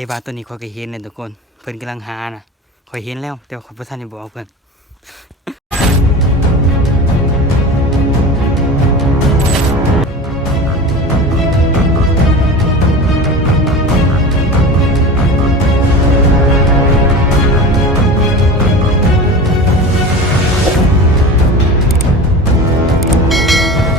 แต่ว่าตัวนี้ข่อยก็เห็นเลยทุกคน เพิ่นกำลังหาน่ะข่อยเห็นแล้ว แต่ว่าข่อยบ่ทันได้บอกเพิ่น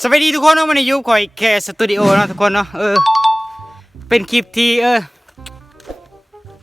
สวัสดีทุกคนเนาะวันนี้ยู่ข่อยแค่สตูดิโอเนาะทุกคนเนาะเออ เป็นคลิปที่เออ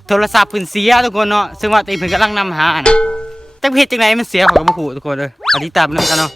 โทรศัพท์เพิ่นเสียทุกคนเนาะซึ่งว่าตัวเองเพิ่นกำลังนำหานะแต่เพจจังไดมันเสียขอยก็บ่ฮู้ทุกคนเด้ออธิตามนำกันเนาะ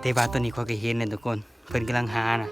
แต่ว่าตัวนี้ขอยก็เห็นเลยทุกคนเพิ่นกำลังหานะ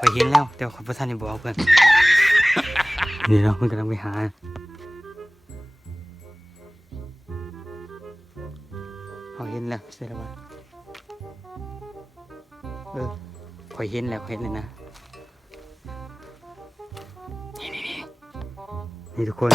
ขอยเห็นแล้วแต่ว่าข่อยบ่ทันได้บอกเพิ่นนี่เนาะเพิ่นกำลังไปหาเขาเห็นแล้วเสร็จแล้วว่าเออขอยเห็นแล้วข่อยเห็นเลยนะ นี่ทุกคน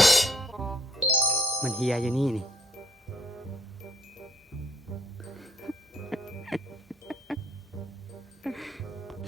มันเฮียอยู่นี่นี่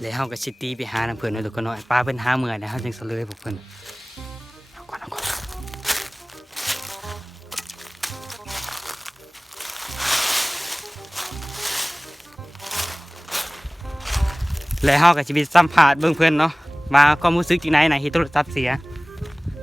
แล้วเฮาก็สิตีไปหาน้ำเพิ่นเนาะทุกคนเนาะป้าเพิ่นหาเมื่อยแล้วเฮาจึงเสลยพวกเพิ่นเอาก่อนเอาก่อนแล้วเฮาก็สิไปสัมภาษณ์เบิ่งเพิ่นเนาะว่าความรู้สึกจังไดน่ะที่โทรศัพท์เสีย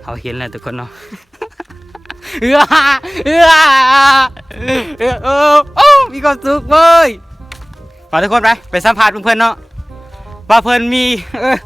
เฮาเห็นแล้วทุกคนเนาะเอื้อเอื้อเออเออโอ้มีความสุขเว้ยมาทุกคนไปไปสัมภาษณ์เพิ่อนเนาะว่าเพิ่อนมีเออ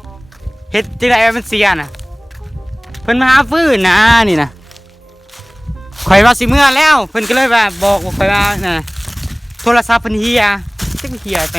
เฮ็ดจังไดมันเสียน่ะ เพิ่อนมาหาฟื้นนะนี่นะข่อยว่าสิเมื่อแล้ว เพิ่อนก็เลยว่าบอกว่าข่อยว่าน่ะโทรศัพท์เพิ่อนเฮียจังเฮียไป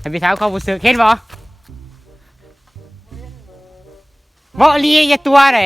ให้พี่เท้ามความรู้สึกเห็นบ่ บ่ลีอย่าตัวไหน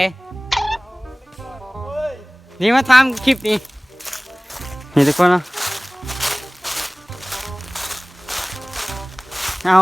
นี่มาทำคลิปนี้นี่ทุกคนเนาะเอา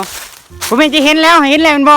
ผมเป็นจะเห็นแล้วเห็นแล้วมันบ่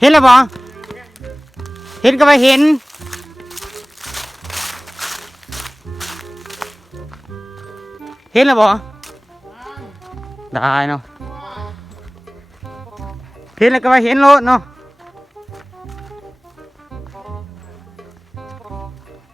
เห็นแล้วบ่เห็นก็ไปเห็นเห็นแล้วบ่ได้เนาะเห็นแล้วก็ไปเห็นโลดเนาะ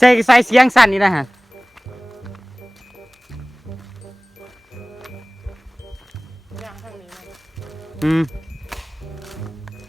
ใจใส่เสียงสั่นนี่นะฮะอืม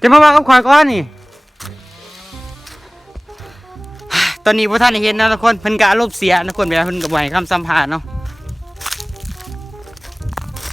จะมาว่ากับข่อยก่อนนี่ ตอนนี้พวกท่านได้เห็นนะทุกคนเพิ่นกะอารมณ์เสียนะทุกคนเวลาเพิ่นกับไหวคำสัมภาษณ์เนาะ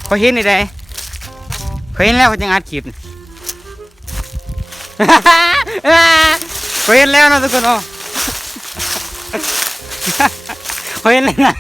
เขาเห็นในใดเขาเห็นแล้วเขาจะอัดคลิปนี่เขาเห็นแล้วนะทุกคนเนาะ เฮ้ยเลยนะ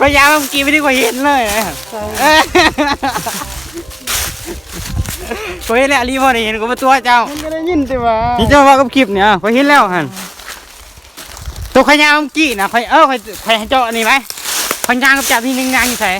พยายามเมื่อกี้ไม่ได้กว่าเห็นเลยนะก็เห็นแล้วรีบอได้เห็นก็มาตัวเจ้ามันก็ได้ยินแต่ว่านี่เจ้าว่ากับคลิปเนี่ยก็เห็นแล้วฮันตัวขยางเมื่อกี้นะข่อยเออข่อยข่อยให้เจ้าอันนี้ไหมข่อยยางกับจับที่หนึ่งยางอยู่ใส่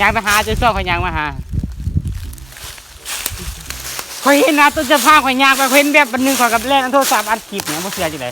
ยางไปหาเจ้าเจ้าข่อยยางมาหาข่ อยเห็นนะตัวเจะพาข่อยยางไปข่อยเห็นแบบบันหนึงข่อยกับแรกอันโทรศัพท์อัดคลิปเนี่ยบ่เสียจังได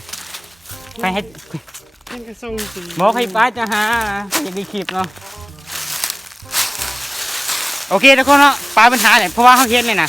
ข่อยให้มันก็ส่งจริงบอกให้ป้าจะหาอยากได้คลิปเนาะโอเคทุกคนเนาะป้าปัญหาเนี่ยเพราะว่าเขาเห็นเลยนะ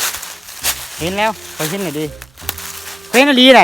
เห็นแล้วเขาเห็นเลยดิเขาเห็นอะไรไหน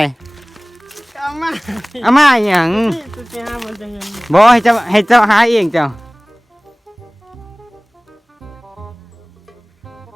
เอามาอามาอหย่างที่ตัวที่ห้ามันจะเห็นบอกให้เจ้าให้เจ้าหาเองเจ้า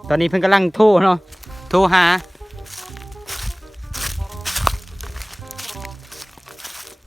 ตอนนี้เพิ่นกำลังโทรเนาะ โทรหา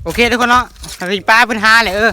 โอเคทุกคนเนาะให้ป้าเพิ่นหาเลยเออ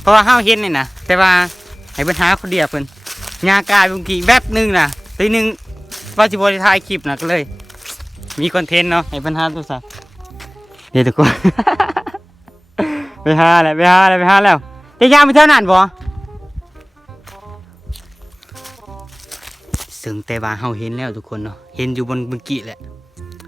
เพราะว่าเฮาเห็นนี่นะแต่ว่าให้เพิ่นหาคนเดียวเพิ่นยากายบางทีแวบหนึงน่ะทีหนึงว่าสิบ่ได้ถ่ายคลิปน่ะก็เลย มีคอนเทนต์เนาะให้เพิ่นหาโทรศัพท์เดี๋ยวทุกคนไปหาแล้วไปหาแล้วไปหาแล้วจะยามไปเท่านั้นบ่ ซึ่งแต่ว่าเฮาเห็นแล้วทุกคนเนาะเห็นอยู่บนเมื่อกี้แหละ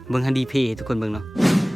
เบิ่งฮันดีเพทุกคนเบิ่งเนาะ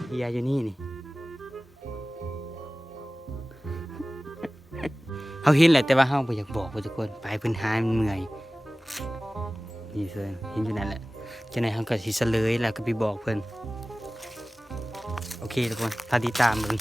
เฮียอยู่นี่นี่เฮาเห็นแหละแต่ว่าเฮาบ่อยากบอกทุกคนไปเพิ่นหามันเมื่อยนี่เพิ่นเห็นอยู่นั่นแหละจังได๋เฮาก็สิเฉลยแล้วก็ไปบอกเพิ่นโอเคทุกคนถ้าติดตามเบิ่ง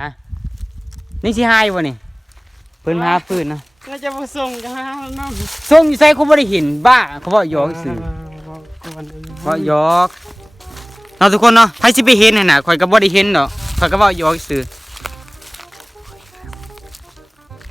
ฮะนี่สิหายบ่นี่เพิ่นหาปืนนะ เราจะมาส่งกันฮะน้องส่งอยู่ไสเขาบ่ได้เห็นบ้าเขาบ่หยอกซื่อบอกกวนอันนี้บ่หยอกเนาะทุกคนเนาะใครสิไปเห็นน่ะน่ะข่อยก็บ่ได้เห็นดอกข่อยก็บ่หยอกซื่อ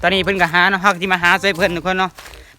ตอนนี้เพิ่นก็หาเนาะเฮาก็สิมาหาช่เพิ่นทุกคนเนาะ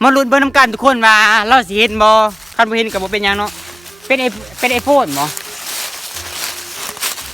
มาลุ้นเบิ่งนํกันทุกคนว่าเราสิเห็นบ่คันบ่เห็นก็บ่เป็นหยังเนาะเป็นไอเป็น iPhone บ่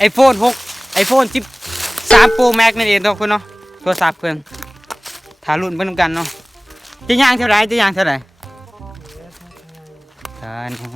iPhone 6 iPhone 13 Pro Max นั่นเองทุกคนเนาะโทรศัพท์เพิ่น ถ้าลุ้นเบิ่งนํกันเนาะจะย่างเท่าไหร่จะย่างเท่าไหร่ทานอ๋อ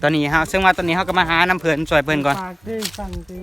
ตอนนี้เฮาซึ่งว่าตอนนี้เฮาก็มาหาน้ำเพิ่นช่วยเพิ่นก่อน ฝากด้วยสั่งดี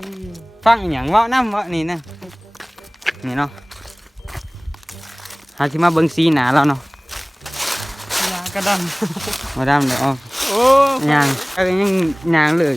ฟังอหย่างเว้าน้ำเว้านี่นะนี่เนาะหาที่มาเบิ่งสีหนาเราเนาะยากระดมาดำเดี๋ยวเอาำโอ้ยางก็ยังยางเลย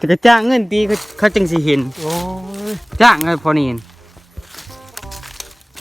จะกระจ้างเงินตีเขาเขาจึงสิเห็น โอ้ยจ้างเลยพอนี่เห็น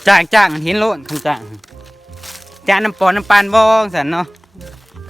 จ้างจ้างเห็นโลดคันจ้างจ้างน้ำปอนน้ำปานบ้องสันเนาะ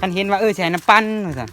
คันเห็นว่าเออใช่น้ำปั้นว่าสัน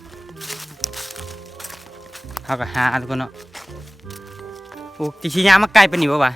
เขาก็หาทุกคนเนาะโอ้กิชิยามาไกลเป็นอยู่ปะวะ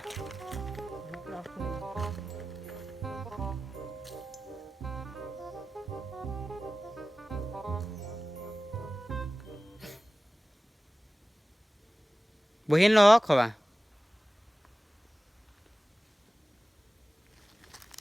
บ่เห็นหรอกเขาว่า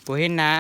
บ่เห็นนะ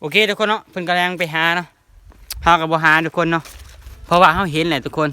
โอเคทุกคนเนาะเพิ่นกำลังไปหาเนาะเฮากับบ่หาทุกคนเนาะเพราะว่าเฮาเห็นแหละทุกคน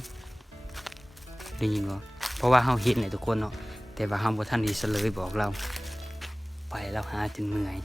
ได้ยินบ่เพราะว่าเฮาเห็นแหละทุกคนเนาะแต่ว่าเฮาบ่ทันได้เฉลยบอกเรา ไปแล้วหาจนเมื่อย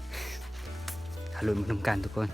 หาลุ้นมาทำกันทุกคน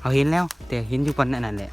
เฮาเห็นแล้ว แต่เห็นอยู่ก่อนนั่นแหละ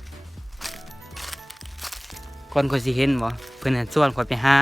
ก่อนข่อยสิเห็นบ่เพิ่อนน่วนข่อยไปหา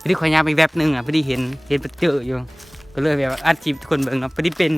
พอดีข่อยยาไปแวบหนึงอะพอดีเห็นเห็นไปเจออยู่ก็เลยแบบว่าอัดคลิปทุกคนเบิ่งเนาะพอดีเป็น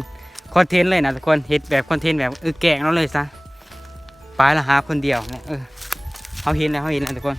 คอนเทนต์เลยนะทุกคนเฮ็ดแบบคอนเทนต์แบบเออแกล้งเราเลยซะไปและหาคนเดียวเนี่ยเออเฮาเห็นแล้วเฮาเห็นแล้วทุกคน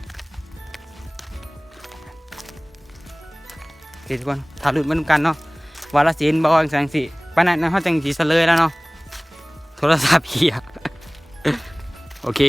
ทุกคนถ้าหลุดมานํกันเนาะว่าเราสิเห็นบ่จังสิปนั้นเนาะเฮาจังสิเฉลยแล้วเนาะ โทรศัพท์เหียโอเค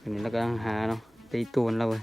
อันนี้เรากำลังหาเนาะตีตูนเราเว้ย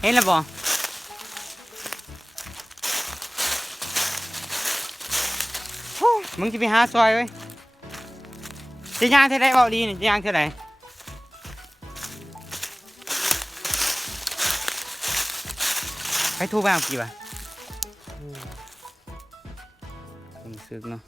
เห็นแล้วบอมึงจะไปหาซอยเว้ยจะย่างเท่าไรบอกดีนี่จะย่างเท่าไรไปทูบ้างกี่วะผ มซึกเนาะ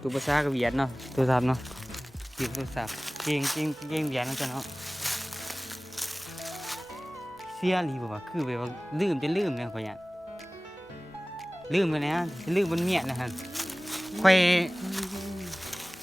ตัวภาษากับเวียดเนาะตัวทำเนาะจีบโทรศัพท์เก่งเก่งเก่งเบียนนั่นจ้ะเนาะเสียหรีบ่วะคือแบบว่าลืมจะลืมเนี่ยข่อยอะลืมไปแล้วจะลืมบนเมียนะฮะข่อย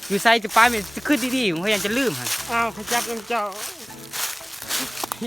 อยู่ไซจะไปมันจะขึ้นดีๆผมข่อยอยากจะลืมฮะอ้าวขจับน้ำเจ้า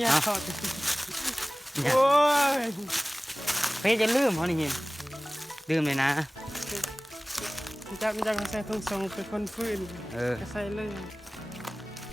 อยาเอ้าถอดโอ้ยข่อยอยากจะลืมเขานี่เห็น ลืมเลยนะ จับจ้าก็ใส่ทงทรงเป็นคนฟื้นเออใส่เลย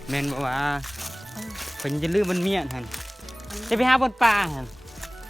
แมนบอกว่าข่อยอยากจะลืมบนเมียฮะจะไปหาบนป่าฮะ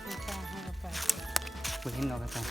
เอาปลาให้เราไปบ่เห็นดอกกระตา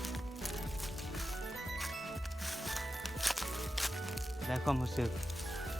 ได้ความรู้สึก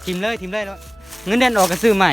ทิมเลยทิมเลยแล้วเงินเดือนออกก็ซื้อใหม่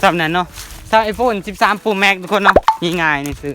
สำหรับนั้นเนาะซาไอโฟน13 Pro Max ทุกคนเนาะง่ายๆนี่ซื้อ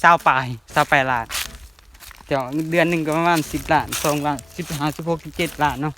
เศร้าปลายเศร้าปลายลา เดี๋ยวเดือนหนึ่งก็ประมาณ10ล้าน2ล้าน15 16 17ล้านเนาะ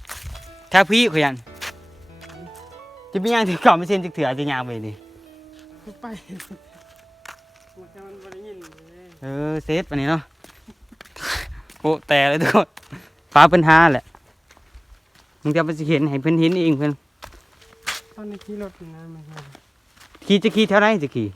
ถ้าพี่ขยันจะมีงานถือก่อนไม่เซ็นจักเถื่อจะยางไปดิไปมันจะมันบริยินเลยเออเซฟอันนี้เนาะโอ้แต่เลยทุกคนฟ้าเพิ่นหาแหละมึงจะไปสิเห็นให้เพิ่นเห็นเองเพิ่นตอนนี้ขี่รถอยู่นะไม่ใช่ขี่จะขี่เท่าไรจะขี่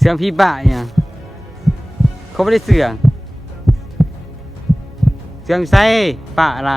เพิ่นเองพี่บ้าเนี่ยเขาไม่ได้เสืองเสืองใส่ป่าอะไร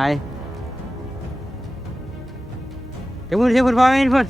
เดี๋ยวพูดเดี๋ยวพูดพ่อไม่พูด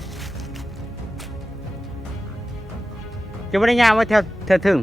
จะไม่ได้ยามว่าเธอเธอถึง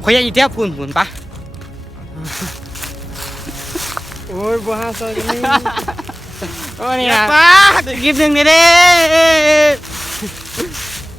เขายากอยู่เที่ยวพูนพูนปะโอ้ยบัวหาซอยนี่ โอ้นี่นะป้าคลิปหนึ่งนี่เด้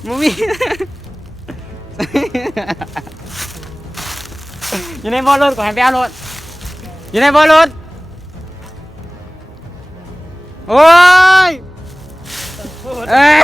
มูมี่อยู่ในบ่อรถก่อนให้ไปเอารถอยู่ในบ่อรถโอ้ยเอ้ย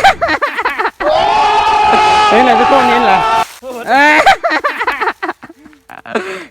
เห็นอะไรทุกคนเห็นเหรอเอ้ย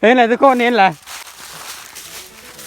เห็นอะไรทุกคนเห็นเหรอ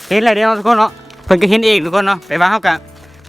เห็นอะไรเดี๋ยวทุกคนเนาะ เพิ่นก็เห็นเองทุกคนเนาะไปว่าเขากะ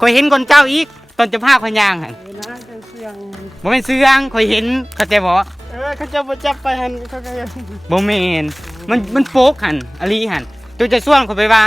คอยเห็นคนเจ้าอีกตอนจะพาคนยางหันเออนะจังเสียงบ่เป็นเสื่องคอยเห็นเข้าใจบ่เออเขาจะมาจับไปหันเขาก็ยังบ่แม่นมันมันโป๊กหันอลีหันจูจะส่วนเขาไปว่า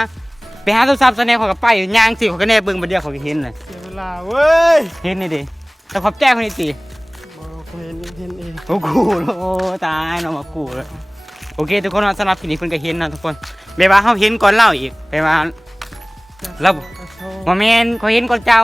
ไปหาโทรศัพท์ซะแน่เขาก็ไปย่างสิเขาก็แน่เบิ่งบ่เดียวเขาก็เห็นเลยเสียเวลาเว้ยเห็นนี่ดิแต่ขอบแจ้งคนนี้ติบอกเห็นเห็นเองโอ้กูแล้วโอ้ตายเนาะมากูแล้วโอเค ทุกคนเนาะสำหรับคลิปนี้เพิ่นก็เห็นนะทุกคนไปว่าเขาเห็นก่อนเล่าอีกไปว่า แล้วบ่แม่นเขาเห็นก่อนเจ้า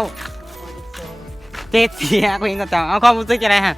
เจ๊เสียเขาเห็นก่อนเจ้าเอาความรู้สึกจังไดฮะ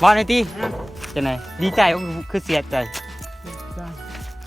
บอกหน่อยติจังไดดีใจก็คือเสียใจ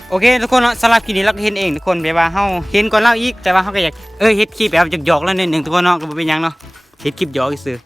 โอเคทุกคนเนาะสำหรับคลิปนี้เราก็เห็นเองทุกคนแบบว่าเฮาเห็นก่อนเราอีกแต่ว่าเฮาก็อยากเอ้ยเฮ็ดคลิปแบบหยอกๆแล้วนิดหนึงทุกคนเนาะก็บ่เป็นหยังเนาะเฮ็ดคลิปหยอกซื่อ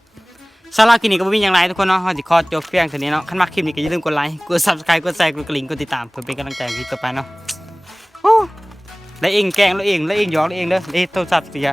สำหรับคลิปนี้ก็บ่มีหยังหลายทุกคนเนาะเฮาสิขอจบเพียงเท่านี้เนาะคันมักคลิปนี้ก็อย่าลืมกดไลค์กด Subscribe กดแชร์กดกระดิ่งกดติดตามเพื่อเป็นกำลังใจให้คลิปต่อไปเนาะโอ้ แล้วเองแกล้งแล้วเองแล้วเองหยอกแล้วเองเด้อเด้โทรศัพท์เสีย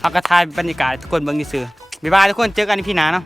เอากระทายบรรยากาศทุกคนเบิ่งซื่อบ๊ายบายทุกคนเจอกันในพี่หนาเนาะ